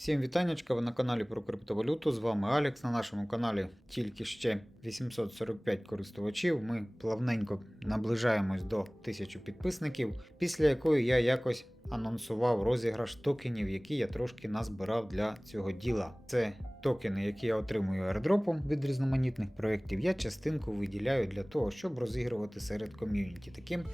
Всім вітаннячка, ви на каналі про криптовалюту. З вами Алекс. На нашому каналі тільки ще 845 користувачів. Ми плавненько наближаємось до 1000 підписників, після якої я якось анонсував розіграш токенів, які я трошки назбирав для цього діла. Це токени, які я отримую аирдропом від різноманітних проєктів. Я частинку виділяю для того, щоб розігрувати серед ком'юніті. Таким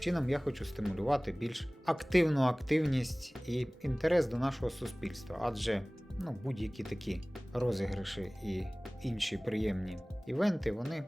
чином я хочу стимулювати більш активну активність і інтерес до нашого суспільства, адже ну, будь-які такі розіграші і інші приємні івенти, вони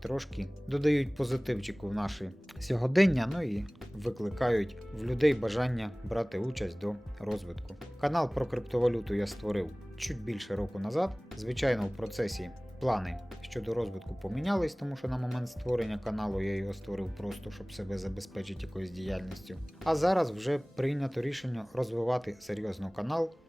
трошки додають позитивчику в наше сьогодення, ну і викликають в людей бажання брати участь до розвитку. Канал про криптовалюту я створив чуть більше року назад. Звичайно, в процесі плани щодо розвитку помінялись, тому що на момент створення каналу я його створив просто, щоб себе забезпечити якоюсь діяльністю. А зараз вже прийнято рішення розвивати серйозно канал,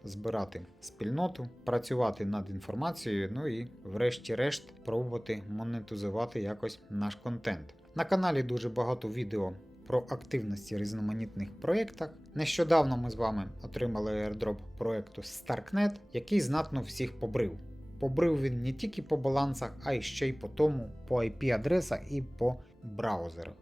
збирати спільноту, працювати над інформацією, ну і, врешті-решт, пробувати монетизувати якось наш контент. На каналі дуже багато відео про активності різноманітних проєктах. Нещодавно ми з вами отримали airdrop проєкту Starknet, який знатно всіх побрив. Побрив він не тільки по балансах, а й ще й по тому, по IP-адресах і по браузерах.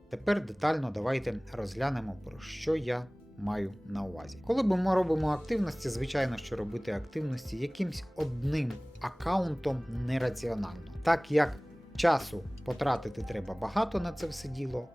Тепер детально давайте розглянемо, про що я маю на увазі. Коли ми робимо активності, звичайно, що робити активності якимсь одним аккаунтом нераціонально. Так як часу потратити треба багато на це все діло,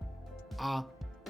а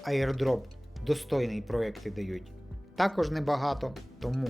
airdrop достойний проекти дають також небагато. Тому,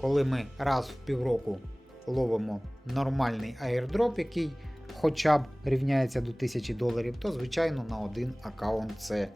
коли ми раз в півроку ловимо нормальний airdrop, який хоча б рівняється до 1000 доларів, то звичайно на один аккаунт це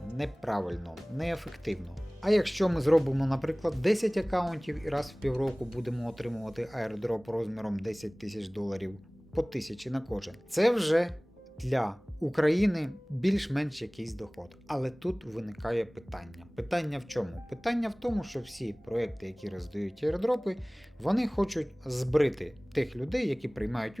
неправильно, неефективно. А якщо ми зробимо, наприклад, 10 аккаунтів і раз в півроку будемо отримувати airdrop розміром 10 тисяч доларів по 1000 на кожен, це вже для України більш-менш якийсь доход. Але тут виникає питання. Питання в чому? Питання в тому, що всі проекти, які роздають airdropи, вони хочуть збрити тих людей, які приймають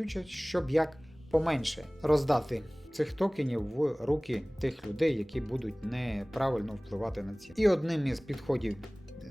участь, щоб як поменше роздати цих токенів в руки тих людей, які будуть неправильно впливати на ціну. І одним із підходів.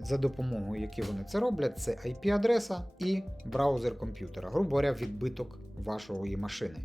За допомогою, які вони це роблять, це IP-адреса і браузер комп'ютера, грубо говоря, відбиток вашої машини,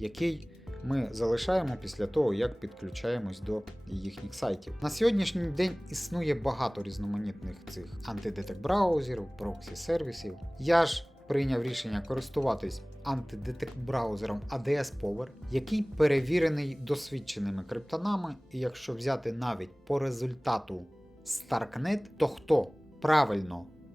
який ми залишаємо після того, як підключаємось до їхніх сайтів. На сьогоднішній день існує багато різноманітних цих антидетек браузерів, проксі сервісів. Я ж прийняв рішення користуватись антидетект браузером ADS Power, який перевірений досвідченими криптонами, і якщо взяти навіть по результату Starknet, то хто правильно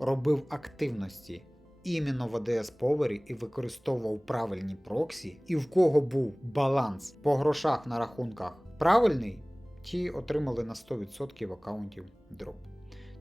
робив активності іменно в ADS Power і використовував правильні проксі, і в кого був баланс по грошах на рахунках правильний, ті отримали на 100% аккаунтів дроп.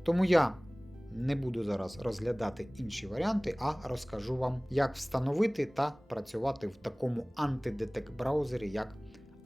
Тому я не буду зараз розглядати інші варіанти, а розкажу вам, як встановити та працювати в такому антидетек браузері, як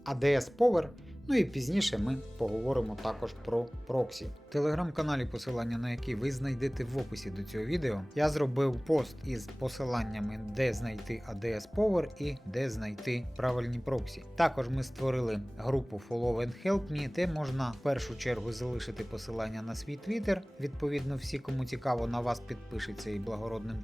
ADS Power. Ну і пізніше ми поговоримо також про проксі. В телеграм-каналі, посилання на який ви знайдете в описі до цього відео, я зробив пост із посиланнями, де знайти ADS Power і де знайти правильні проксі. Також ми створили групу Follow and Help Me, де можна в першу чергу залишити посилання на свій твіттер. Відповідно, всі, кому цікаво, на вас підпишеться і благородним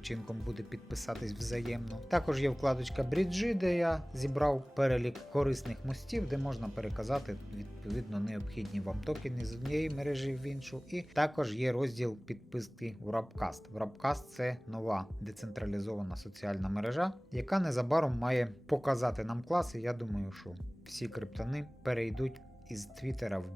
чинком буде підписатись взаємно. Також є вкладочка Бріджі, де я зібрав перелік корисних мостів, де можна переказати відповідно необхідні вам токени з однієї мережі в іншу. І також є розділ підписки в Wrapcast. Wrapcast – це нова децентралізована соціальна мережа, яка незабаром має показати нам класи. Я думаю, що всі криптони перейдуть із Твіттера в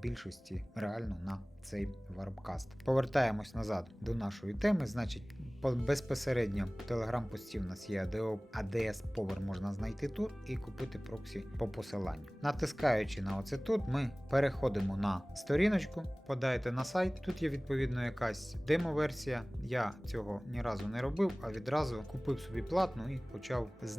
більшості реально на цей Warpcast. Повертаємось назад до нашої теми. Значить, безпосередньо в телеграм-пості у нас є ADS Power можна знайти тут і купити проксі по посиланню. Натискаючи на оце тут, ми переходимо на сторіночку, подаєте на сайт. Тут є відповідно якась демо-версія. Я цього ні разу не робив, а відразу купив собі платну і почав з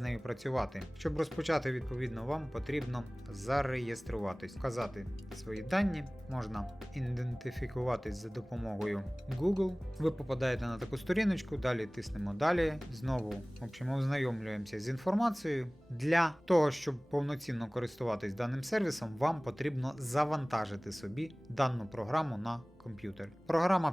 нею працювати. Щоб розпочати, відповідно, вам потрібно зареєструватись, вказати свої дані, можна ідентифікуватись за допомогою Google. Ви попадаєте на таку сторіночку, далі тиснемо далі. Знову в общем, ознайомлюємося з інформацією. Для того, щоб повноцінно користуватись даним сервісом, вам потрібно завантажити собі дану програму на комп'ютер. Програма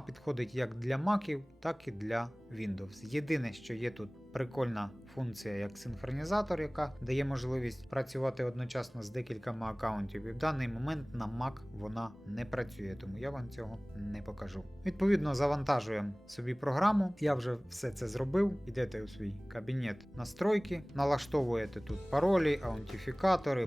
підходить як для Macів, так і для Windows. Єдине, що є тут прикольна функція як синхронізатор, яка дає можливість працювати одночасно з декількома аккаунтів. І в даний момент на Mac вона не працює, тому я вам цього не покажу. Відповідно, завантажуємо собі програму. Я вже все це зробив. Йдете у свій кабінет настройки, налаштовуєте тут паролі, аутентифікатори,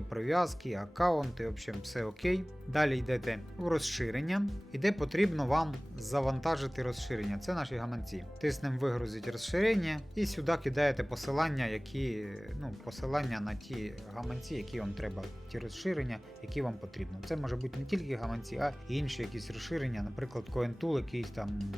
прив'язки, аккаунти, в общем, все окей. Далі йдете в розширення, і де потрібно вам завантажити розширення. Це наші гаманці. Тиснемо вигрузити розширення і сюди кидаєте посилання, які ну, посилання на ті гаманці, які вам треба, ті розширення, які вам потрібно. Це може бути не тільки гаманці, а й інші якісь розширення, наприклад, CoinTool, якийсь там.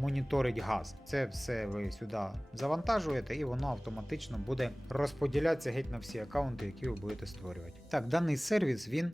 Моніторить газ. Це все ви сюди завантажуєте, і воно автоматично буде розподілятися геть на всі аккаунти, які ви будете створювати. Так, даний сервіс він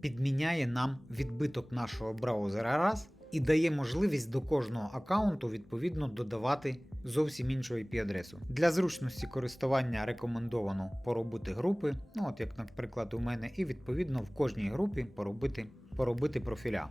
підміняє нам відбиток нашого браузера раз і дає можливість до кожного аккаунту відповідно додавати зовсім іншу IP-адресу. Для зручності користування рекомендовано поробити групи, ну от як, наприклад, у мене, і відповідно в кожній групі поробити, поробити профіля.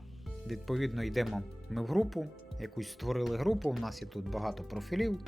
Відповідно, йдемо ми в групу, якусь створили групу, у нас є тут багато профілів.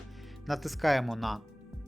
Натискаємо на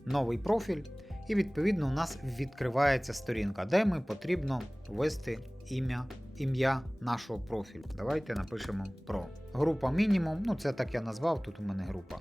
новий профіль, і відповідно у нас відкривається сторінка, де ми потрібно ввести ім'я ім'я нашого профілю. Давайте напишемо про. Група мінімум, ну це так я назвав, тут у мене група.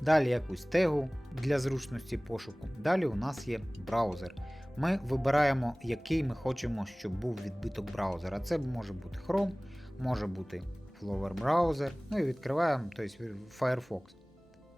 Далі якусь тегу для зручності пошуку. Далі у нас є браузер. Ми вибираємо, який ми хочемо, щоб був відбиток браузера. Це може бути Chrome, може бути Flower браузер. Ну і відкриваємо тобто Firefox.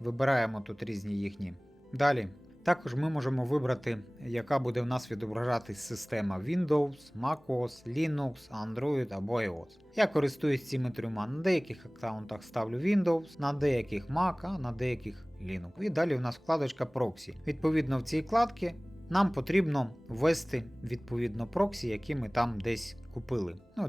Вибираємо тут різні їхні. Далі. Також ми можемо вибрати, яка буде в нас відображатись система Windows, MacOS, Linux, Android або iOS. Я користуюсь цими трьома. На деяких аккаунтах ставлю Windows, на деяких Mac, а на деяких Linux. І далі у нас вкладочка Proxy. Відповідно, в цій вкладці нам потрібно ввести відповідно проксі, які ми там десь купили. Ну і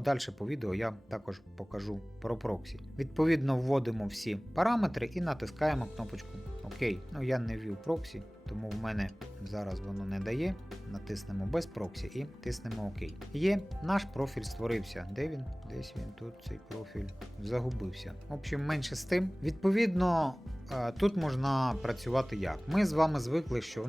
далі по відео я також покажу про проксі. Відповідно, вводимо всі параметри і натискаємо кнопочку ОК. Ну я не ввів проксі, тому в мене зараз воно не дає. Натиснемо без проксі і тиснемо ОК. Є, наш профіль створився. Де він? Десь він тут цей профіль загубився. В общем, менше з тим. Відповідно. Е, Тут можна працювати як. Ми з вами звикли, що в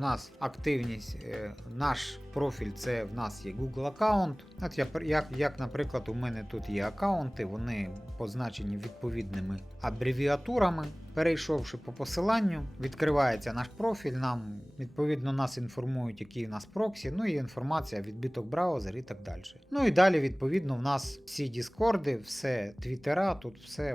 нас активність, е, наш профіль це в нас є Google аккаунт. От я, як, як, наприклад, у мене тут є аккаунти, вони позначені відповідними абревіатурами. Перейшовши по посиланню, відкривається наш профіль, нам відповідно нас інформують, який у нас проксі, ну і інформація, відбиток браузер і так далі. Ну і далі, відповідно, в нас всі Діскорди, все Твіттера, тут все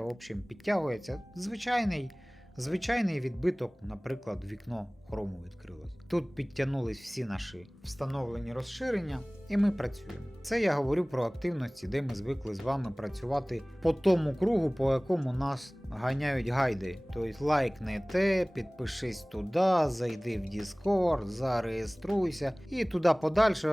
общем підтягується. Звичайний. Звичайний відбиток, наприклад, вікно Chrome відкрилось. Тут підтягнулись всі наші встановлені розширення, і ми працюємо. Це я говорю про активності, де ми звикли з вами працювати по тому кругу, по якому нас ганяють гайди. Тобто лайкни те, підпишись туди, зайди в Discord, зареєструйся і туди подальше в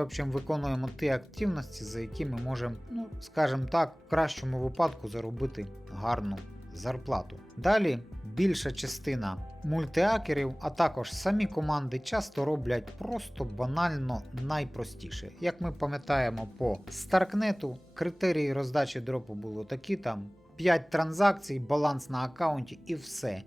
общем, виконуємо ті активності, за які ми можемо, ну, скажімо так, в кращому випадку заробити гарну зарплату. Далі більша частина мультиакерів, а також самі команди часто роблять просто банально найпростіше. Як ми пам'ятаємо по Старкнету, критерії роздачі дропу було такі там. 5 транзакцій, баланс на аккаунті і все.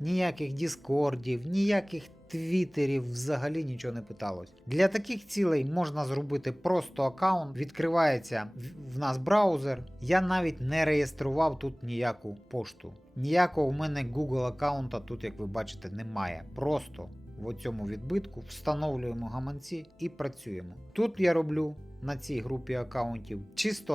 Ніяких діскордів, ніяких твіттерів взагалі нічого не питалось. Для таких цілей можна зробити просто аккаунт, відкривається в нас браузер. Я навіть не реєстрував тут ніяку пошту. Ніякого в мене Google аккаунта тут, як ви бачите, немає. Просто в цьому відбитку встановлюємо гаманці і працюємо. Тут я роблю на цій групі аккаунтів чисто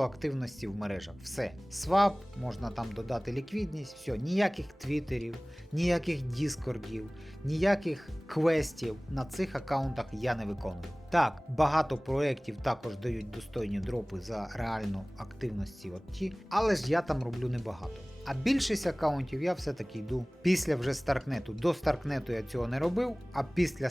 активності в мережах. Все. Свап, можна там додати ліквідність, все, ніяких твіттерів, ніяких діскордів, ніяких квестів на цих аккаунтах я не виконую. Так, багато проєктів також дають достойні дропи за реальну активності от ті, але ж я там роблю небагато. А більшість аккаунтів я все-таки йду після вже Старкнету. До Старкнету я цього не робив, а після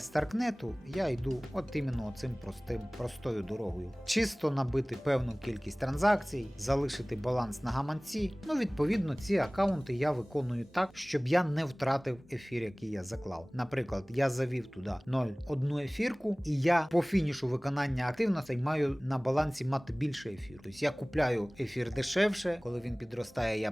Старкнету я йду от іменно цим простим, простою дорогою. Чисто набити певну кількість транзакцій, залишити баланс на гаманці. Ну, відповідно, ці аккаунти я виконую так, щоб я не втратив ефір, який я заклав. Наприклад, я завів туди 0,1 ефірку, і я по фінішу виконання активностей маю на балансі мати більше ефіру. Тобто я купляю ефір дешевше, коли він підростає, я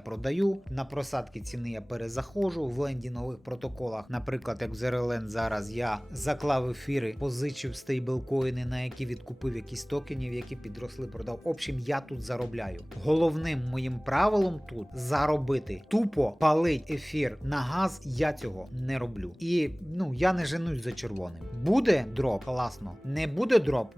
продаю. На просадки ціни я перезаходжу в лендінгових протоколах. Наприклад, як в ZRLN зараз я заклав ефіри, позичив стейблкоїни, на які відкупив якісь токенів, які підросли, продав. В общем, я тут заробляю. Головним моїм правилом тут заробити. Тупо палить ефір на газ. Я цього не роблю. І ну я не женусь за червоним. Буде дроп, класно. Не буде дроп,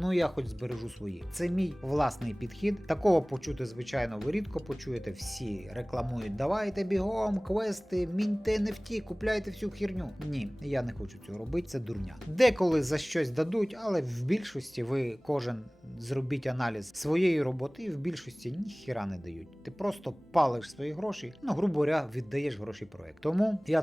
ну я хоч збережу свої. Це мій власний підхід. Такого почути, звичайно, ви рідко почуєте. Всі рекламують. Давайте бігом, квести, міньте NFT, купляйте всю херню. Ні, я не хочу цього робити. Це дурня. Деколи за щось дадуть, але в більшості ви кожен зробіть аналіз своєї роботи, і в більшості ніхіра не дають. Ти просто палиш свої гроші, ну, грубо говоря, віддаєш гроші проект. Тому я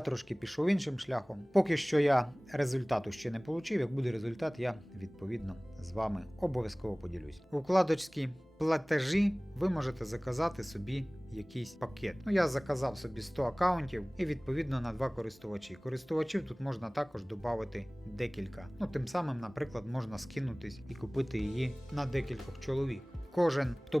трошки пішов іншим шляхом. Поки що я результату ще не отримав. Як буде результат, я відповідно з вами обов'язково поділюсь. У вкладочці платежі ви можете заказати собі якийсь пакет. Ну, я заказав собі 100 аккаунтів і відповідно на два користувачі. Користувачів тут можна також додати декілька. Ну, тим самим, наприклад, можна скинутись і купити її на декількох чоловік. Кожен, хто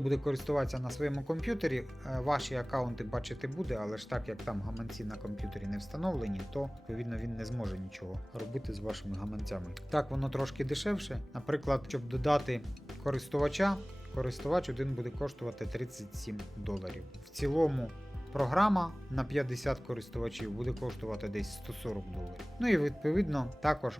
буде користуватися на своєму комп'ютері, е, ваші аккаунти бачити буде, але ж так як там гаманці на комп'ютері не встановлені, то відповідно він не зможе нічого робити з вашими гаманцями. Так воно трошки дешевше. Наприклад, щоб додати користувача, користувач один буде коштувати 37 доларів. В цілому. Програма на 50 користувачів буде коштувати десь 140 доларів. Ну і відповідно також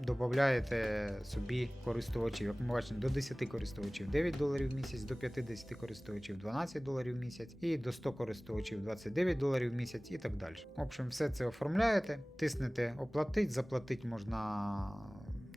додаєте собі користувачів. Як ми бачимо, до 10 користувачів 9 доларів в місяць, до 50 користувачів 12 доларів в місяць, і до 100 користувачів 29 доларів в місяць і так далі. В общем, все це оформляєте, тиснете оплатить, заплатити можна.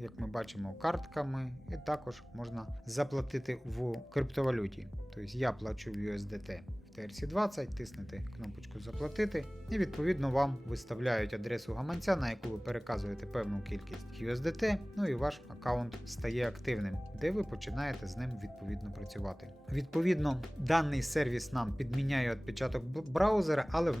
Як ми бачимо, картками, і також можна заплатити в криптовалюті. Тобто я плачу в USDT в TRC20, тиснете кнопочку Заплатити, і відповідно вам виставляють адресу гаманця, на яку ви переказуєте певну кількість USDT, ну і ваш аккаунт стає активним, де ви починаєте з ним відповідно працювати. Відповідно, даний сервіс нам підміняє відпечаток браузера, але в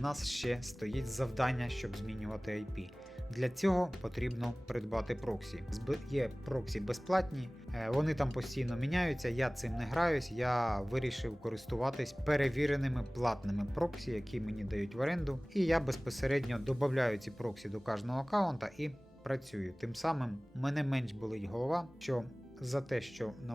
нас ще стоїть завдання, щоб змінювати IP. Для цього потрібно придбати проксі. Є проксі безплатні, е, вони там постійно міняються. Я цим не граюсь. Я вирішив користуватись перевіреними платними проксі, які мені дають в оренду. І я безпосередньо додаю ці проксі до кожного аккаунта і працюю. Тим самим мене менш болить голова, що за те, що на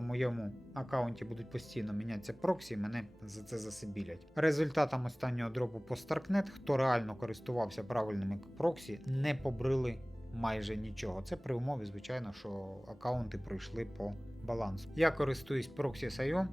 моєму аккаунті будуть постійно мінятися проксі, мене за це засибілять. Результатом останнього дропу по Starknet, хто реально користувався правильними проксі, не побрили майже нічого. Це при умові, звичайно, що аккаунти пройшли по балансу. Я користуюсь Proxy.io.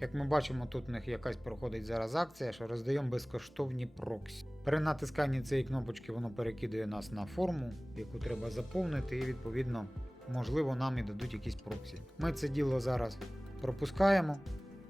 Як ми бачимо, тут у них якась проходить зараз акція, що роздаємо безкоштовні проксі. При натисканні цієї кнопочки воно перекидує нас на форму, яку треба заповнити, і відповідно можливо, нам і дадуть якісь проксі. Ми це діло зараз пропускаємо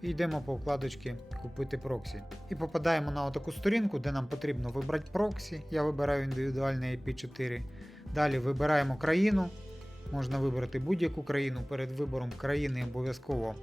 і йдемо по вкладочці Купити проксі. І попадаємо на таку сторінку, де нам потрібно вибрати проксі. Я вибираю індивідуальний IP4. Далі вибираємо країну. Можна вибрати будь-яку країну. Перед вибором країни обов'язково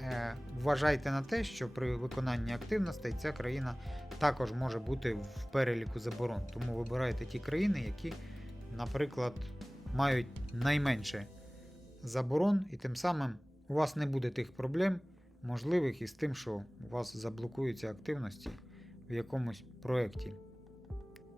е, вважайте на те, що при виконанні активностей ця країна також може бути в переліку заборон. Тому вибирайте ті країни, які, наприклад, мають найменше заборон, і тим самим у вас не буде тих проблем, можливих із тим, що у вас заблокуються активності в якомусь проєкті.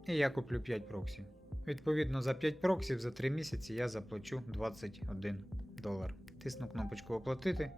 І я куплю 5 проксі. Відповідно, за 5 проксів за 3 місяці я заплачу 21 долар. Тисну кнопочку Оплатити.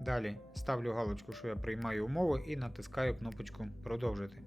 Далі ставлю галочку, що я приймаю умови, і натискаю кнопочку Продовжити.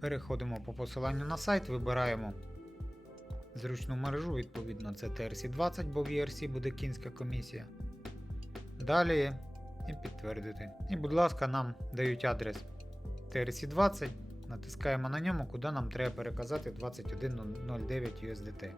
Переходимо по посиланню на сайт, вибираємо зручну мережу, відповідно, це TRC20, бо в ERC буде кінська комісія. Далі і підтвердити. І, будь ласка, нам дають адрес TRC20. Натискаємо на ньому, куди нам треба переказати 2109 USDT.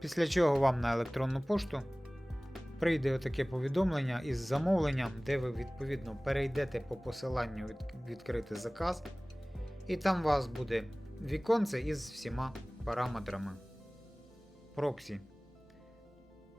Після чого вам на електронну пошту прийде отаке повідомлення із замовленням, де ви відповідно перейдете по посиланню від, відкрити заказ. І там у вас буде віконце із всіма параметрами проксі.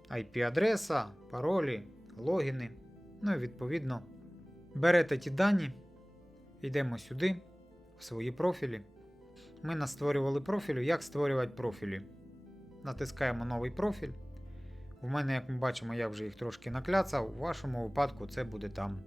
IP-адреса, паролі, логіни. Ну і відповідно берете ті дані, йдемо сюди, в свої профілі. Ми настворювали профілі. Як створювати профілі? Натискаємо новий профіль. У мене, як ми бачимо, я вже їх трошки накляцав. У вашому випадку це буде там.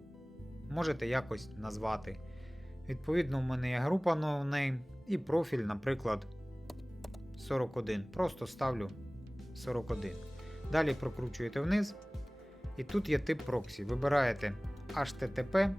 Можете якось назвати Відповідно, в мене є група NoName і профіль, наприклад, 41. Просто ставлю 41. Далі прокручуєте вниз. І тут є тип проксі. Вибираєте HTTP.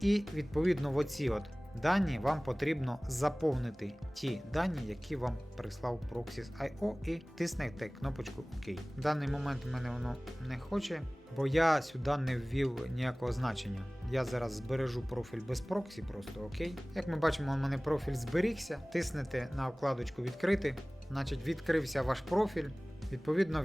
І відповідно в оці от дані вам потрібно заповнити ті дані, які вам прислав Proxys.io і тиснете кнопочку ОК. В даний момент мене воно не хоче, бо я сюди не ввів ніякого значення. Я зараз збережу профіль без проксі, просто ОК. Як ми бачимо, у мене профіль зберігся. Тиснете на вкладочку відкрити, значить відкрився ваш профіль. Відповідно,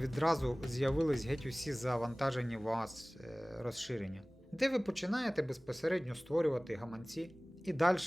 відразу з'явились геть усі завантажені вас е, розширення, де ви починаєте безпосередньо створювати гаманці і далі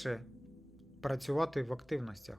працювати в активностях.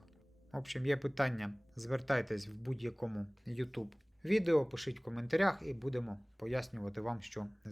В общем, є питання, звертайтесь в будь-якому YouTube відео, пишіть в коментарях і будемо пояснювати вам, що не